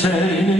say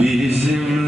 Bizimle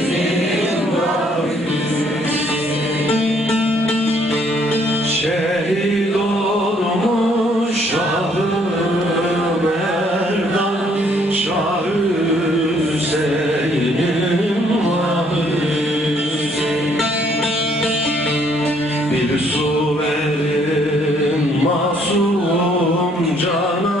su verin masum cana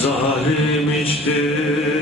Zalim içti